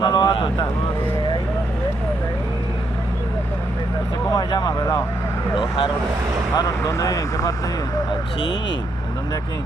lo vas a soltar. no lo a soltar. ¿Usted cómo se llama, pelado? Los Harold. Harold, ¿dónde vive? ¿En qué parte? Aquí. ¿En dónde aquí?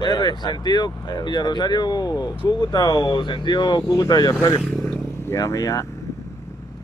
R, sentido Eh, Villarrosario Cúcuta o sentido Cúcuta Villarrosario. Yo me iba.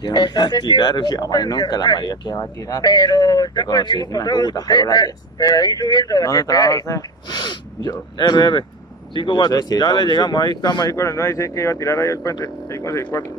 Yo me iba a tirar, jamás nunca la María que va a tirar. Pero el conocí patrón, Cúcuta, Arias. Pero ahí subiendo. ¿Dónde ¿qué trabaja trae? usted? Yo. R, R. 5-4. Yo sé, sí, Ya le llegamos, bien. ahí estamos, ahí con el 9 dice que iba a tirar ahí el puente. Ahí con el 4.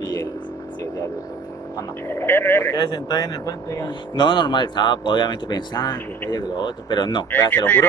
Y él. Sí, ya lo Ah, no. RR. ¿Qué sentó ahí en el puente? diga? No, normal, estaba obviamente pensando, que lo otro, pero no, vea, se lo juro,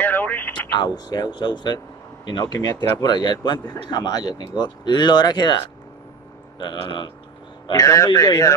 a usted, a usted, a usted, y no que me iba a tirar por allá del puente, jamás, yo tengo lora que dar. No, no, no. Sea.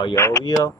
Ay, obvio,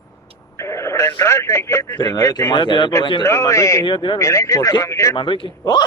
Central 600, Pero no es que más a tirar por quién, por Manrique, iba a tirar. ¿Por qué? Por Manrique. ¡Oh,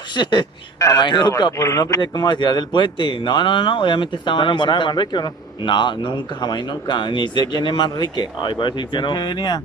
Ah, por una pelea como ciudad del puente, no, no, no, obviamente estaba ¿Está ahí enamorada de. Manrique o no? No, nunca, jamás y nunca, ni sé quién es Manrique. Ay, va a decir que ¿En no. venía?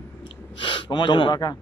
¿Cómo, ¿Cómo? llegó acá?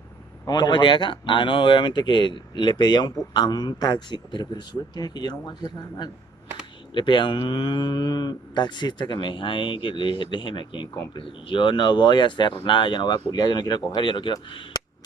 ¿Cómo llegó llegué acá? Ah, no, obviamente que le pedía un, pu- a un taxi, pero, pero suerte que yo no voy a hacer nada malo. Le pedí a un taxista que me deja ahí, que le dije, déjeme aquí en cómplice. Yo no voy a hacer nada, yo no voy a culiar, yo no quiero coger, yo no quiero...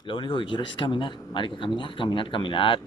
Lo único que quiero es caminar, marica, caminar, caminar, caminar,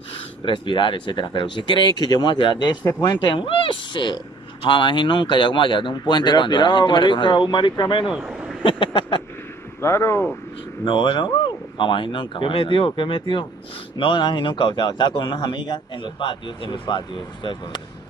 respirar, etcétera. Pero usted cree que yo me voy a tirar de este puente, Uy, jamás y nunca, yo voy a tirar de un puente Hubiera cuando la tirado gente marica, un marica menos. Claro. No, no, jamás y nunca. ¿Qué jamás metió? ¿Qué metió? No, nada, y nunca, o sea, estaba con unas amigas en los patios, en los patios, ustedes conocen.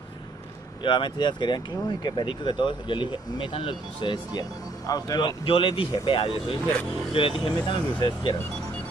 Y obviamente ellas querían que, uy, que perico, que todo eso. Yo les dije, metan lo que ustedes quieran. Ah, usted Yo, no. yo les dije, vea, les soy sincero, yo les dije, metan lo que ustedes quieran.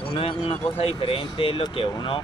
Una, una cosa diferente es lo que uno,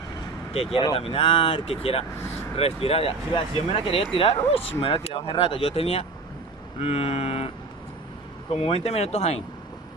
que quiera Claro. caminar, que quiera respirar. Ya, Si, yo me la quería tirar, uy, me hubiera tirado hace rato. Yo tenía mm, como 20 minutos ahí.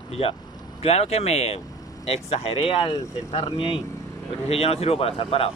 Y ya. Claro que me exageré al sentarme ahí. Porque yo no sirvo para estar parado.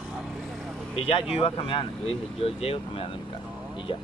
Y ya yo iba caminando. Yo dije, yo llego caminando en mi casa. Y ya.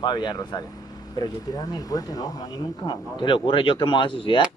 Para Villar Rosario. Pero yo tirarme el puente, no, jamás y nunca. ¿Qué le ocurre yo que me voy a suicidar?